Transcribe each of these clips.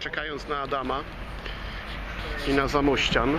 Czekając na Adama i na Zamościan,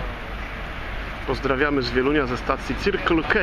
pozdrawiamy z Wielunia ze stacji Circle K.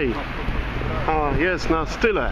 A, jest nas tyle.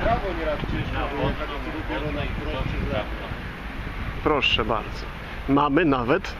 Proszę bardzo. Mamy nawet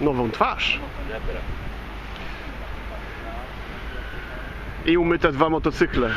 nową twarz. I umyte dwa motocykle.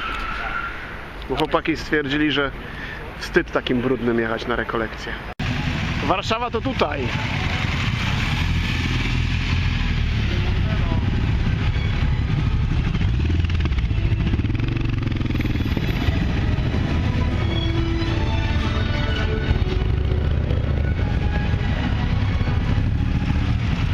Bo chłopaki stwierdzili, że wstyd takim brudnym jechać na rekolekcję. Warszawa to tutaj.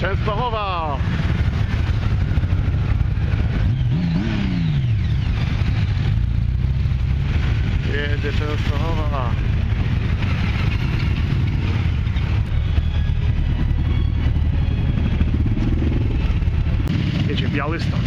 Częstochowa. Jedzie Częstochowa. Jedzie Białystok.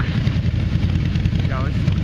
Białystok.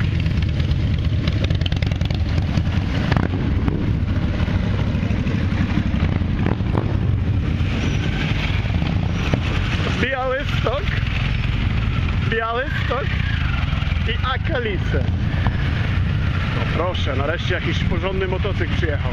Białystok. Białystok i Akalice. No proszę, nareszcie jakiś porządny motocykl przyjechał.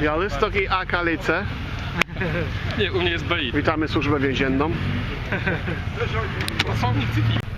Białystok i Akalice. Nie, u mnie jest BI. Witamy służbę więzienną.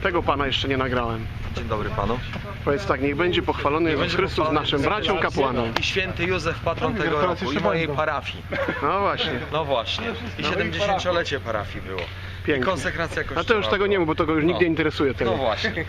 Tego pana jeszcze nie nagrałem. Dzień dobry panu. Powiedz tak, niech będzie pochwalony Jezus Chrystus naszym braciom kapłanom. I święty Józef, patron tego roku i mojej parafii. No właśnie, No właśnie. I 70-lecie parafii było. I pięknie. konsekracja kościoła. A to już tego nie mów, bo to go już nikt No. nie interesuje No tego. właśnie.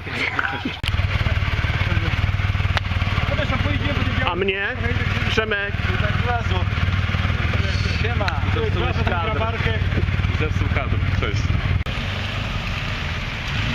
A mnie? Przemek. Zepsułeś kadr. Zepsuł kadr. Cześć.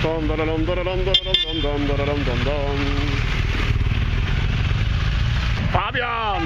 Dom, dom, dom, dom, dom, dom, dom, dom, dom, dom, dom. Fabian!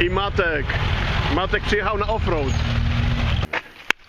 I Matek. Matek przyjechał na offroad.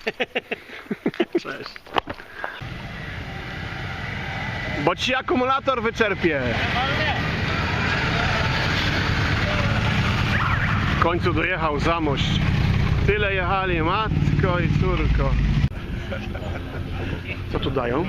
Cześć. Bo ci akumulator wyczerpie. W końcu dojechał Zamość. Tyle jechali, matko i córko. Co tu dają?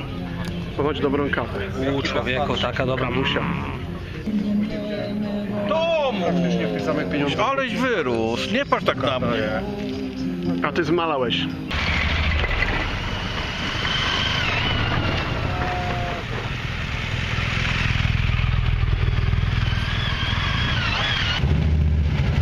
Ponoć dobrą kawę. U człowieku, taka dobra Kamusia. domu! Aleś wyrósł, nie patrz tak na mnie. A ty zmalałeś.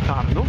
Tarnów?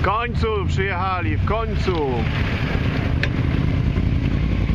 W końcu przyjechali, w końcu.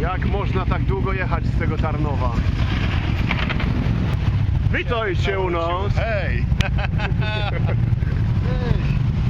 Jak można tak długo jechać z tego Tarnowa? Witajcie u nas. Hej!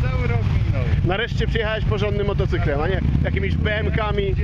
Cały rok minął. Nareszcie przyjechałeś porządnym motocyklem, a nie jakimiś BM-kami.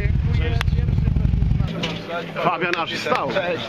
Fabian aż wstał. Cześć.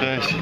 Cześć.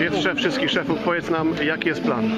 Jest szef wszystkich szefów, powiedz nam jaki jest plan.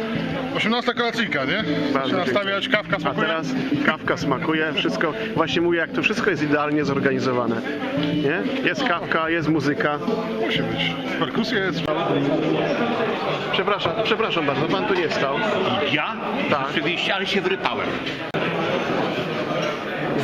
18 kolacyjka, nie? Bardzo Trzeba stawiać, kawka A smakuje. teraz kawka smakuje, wszystko, właśnie mówię jak to wszystko jest idealnie zorganizowane. Nie? Jest kawka, jest muzyka. Musi być. Perkusja jest. Przepraszam, przepraszam bardzo, pan tu nie stał. Ja? Tak. Rzeczywiście, ale się wrypałem.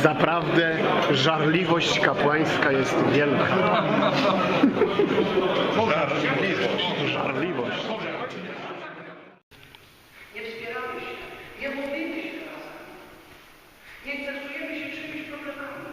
Zaprawdę żarliwość kapłańska jest wielka. Żarliwość. Nie wspieramy się, nie mówimy się razem, nie interesujemy się czyimiś problemami.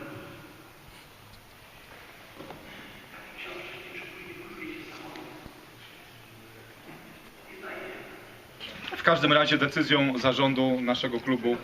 W każdym razie decyzją zarządu naszego klubu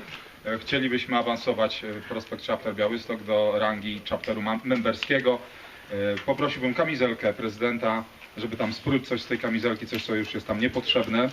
chcielibyśmy awansować e, Prospekt Chapter Białystok do rangi chapteru memberskiego. E, Poprosiłbym kamizelkę prezydenta, żeby tam spróć coś z tej kamizelki, coś co już jest tam niepotrzebne.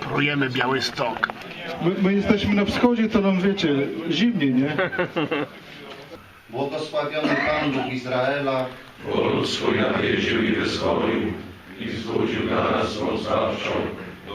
Prujemy Białystok. My, my jesteśmy na wschodzie, to nam wiecie, zimniej, nie? Błogosławiony Pan Bóg Izraela, Lud swój nawiedził i wyzwolił i wzbudził dla nas moc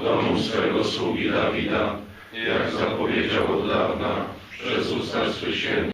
domu swego sługi Dawida, jak zapowiedział od dawna przez usta swych świętych.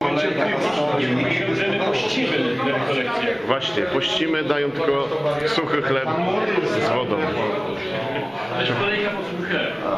Właśnie, pościmy, dają tylko suchy chleb z wodą.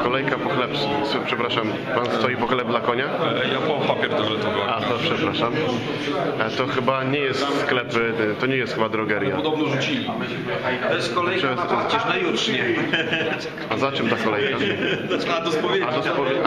Kolejka po chleb. S- Przepraszam, pan stoi po chleb dla konia? Ja po papier toaletowy. A, to przepraszam. E, To chyba nie jest sklep, e, to nie jest chyba drogeria. Podobno rzucili. To jest kolejka na papież na jutrznie. A za czym ta kolejka? A do spowiedzi. A do spowiedzi.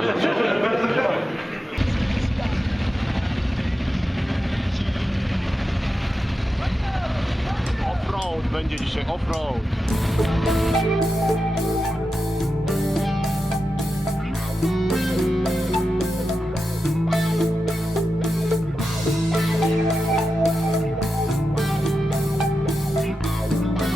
Offroad będzie dzisiaj, offroad.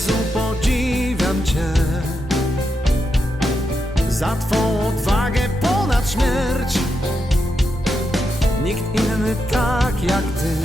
Jezu, podziwiam Cię za Twą odwagę ponad śmierć. Nikt inny tak jak Ty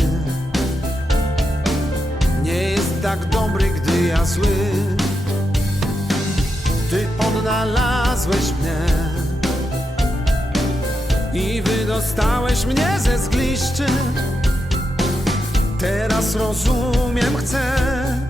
nie jest tak dobry, gdy ja zły. Ty odnalazłeś mnie i wydostałeś mnie ze zgliszczy. Teraz rozumiem, chcę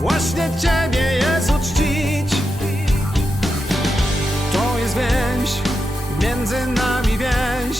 właśnie Ciebie Jezu czcić. To jest więź, między nami więź,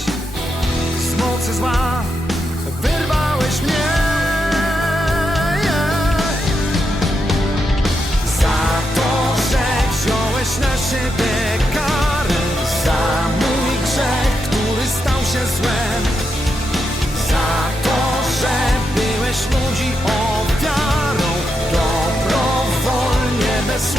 z mocy zła wyrwałeś mnie.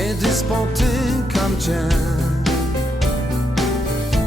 Kiedy spotykam Cię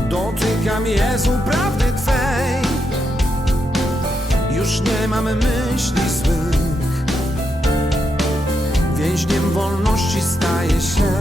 Dotykam Jezu prawdy Twej. Już nie mam myśli złych Więźniem wolności staję się.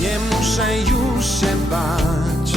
Nie muszę już się bać.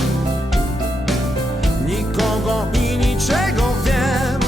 Nikogo i niczego wiem.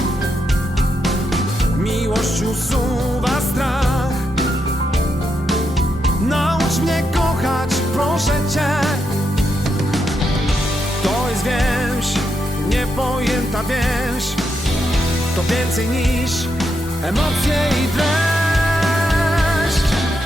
Miłość usuwa Naucz mnie kochać, proszę Cię. To jest więź, niepojęta więź. To więcej niż emocje i treść.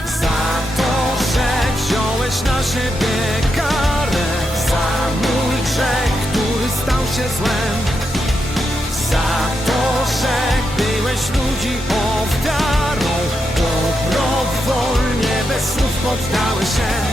Za to, że wziąłeś na siebie karę. Za mój grzech, który stał się złem. Za że byłeś ludzi ofiarą Dobrowolnie, bez słów poddałeś się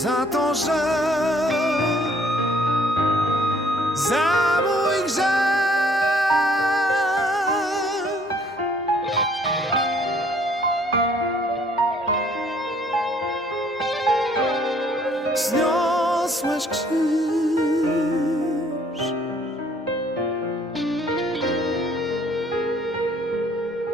za to, że za mój grzech zniosłeś krzyż.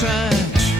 By usłyszeć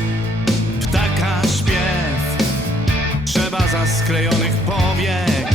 ptaka śpiew. Trzeba za sklejonych powiek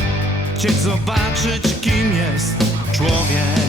chcieć zobaczyć, kim jest człowiek.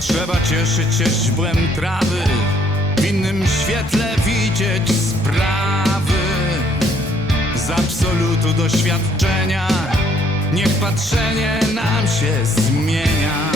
Trzeba cieszyć się źbłem trawy, innym świetle widzieć sprawy. Z absolutu doświadczenia, niech patrzenie nam się zmienia.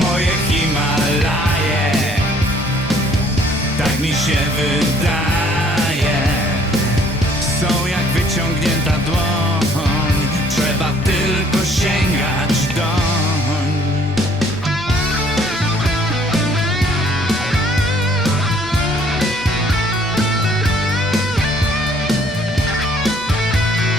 Moje Himalaje, tak mi się wydaje, są jak wyciągnięta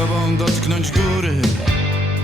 sobą dotknąć góry,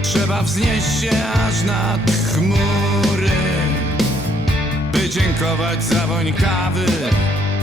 trzeba wznieść się aż nad chmury by dziękować za woń kawy,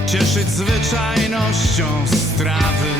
cieszyć zwyczajnością strawy.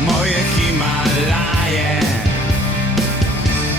Moje Himalaje,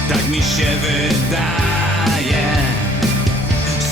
tak mi się wydaje,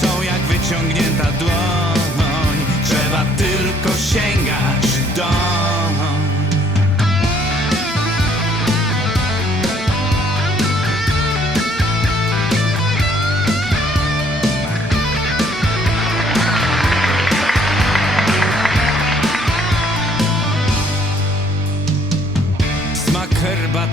są jak wyciągnięta dłoń, trzeba tylko sięgać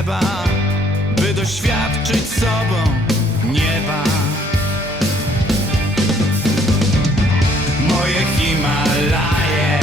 potrzeba, by doświadczyć sobą nieba. Moje Himalaje,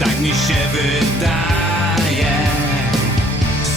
tak mi się wydaje,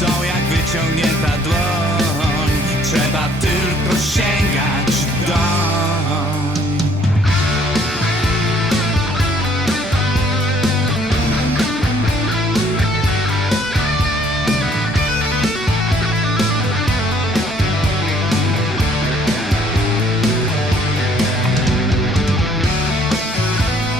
są jak wyciągnięta dłoń, trzeba tylko sięgać doń.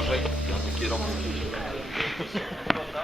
gorzej, jazdy kierowcy.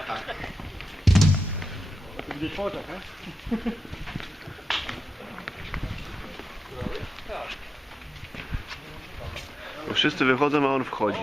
Tak. Gdzieś poczek. Wszyscy wychodzą, a on wchodzi.